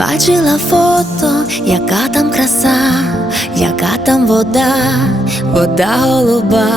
Бачила фото, яка там краса, яка там вода, вода голуба,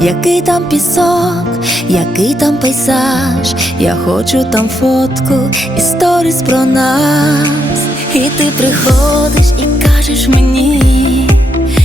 який там пісок, який там пейзаж, я хочу там фотку, історіс про нас. І ти приходиш і кажеш мені,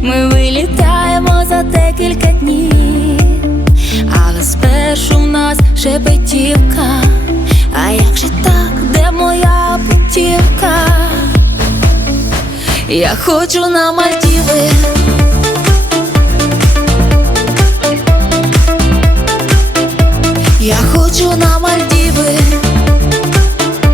ми вилітаємо за декілька днів, але спершу в нас шепетівка. Я хочу на Мальдіви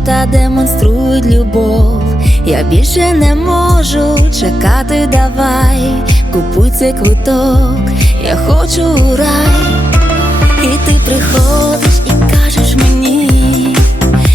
дівчата демонструють любов. Я більше не можу чекати, давай, купуй цей квиток, я хочу у рай, і ти приходиш і кажеш мені,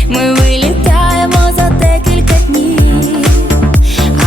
ми вилітаємо за декілька днів,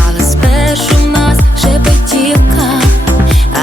але спершу в нас шепетівка,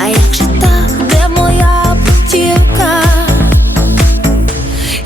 а як же так, де моя путівка?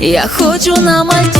Я хочу на Мальдіви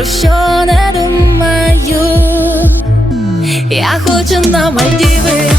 про що не думаю. Я хочу на Мальдіви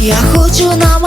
Я хочу на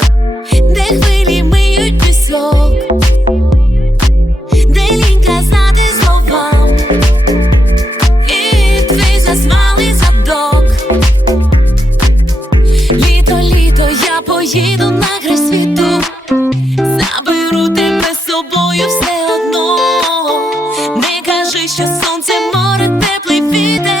Що сонце море теплий піде.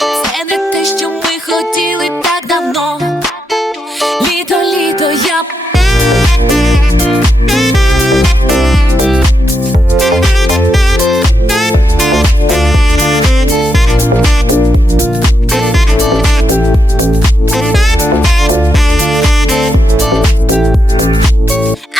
Це не те, що ми хотіли так давно. Літо, літо, я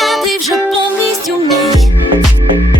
А ти вже повністю мій.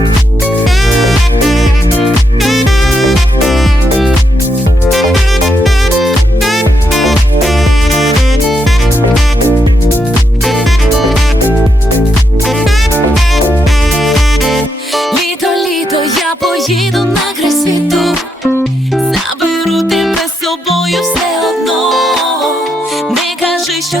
Не кажи, що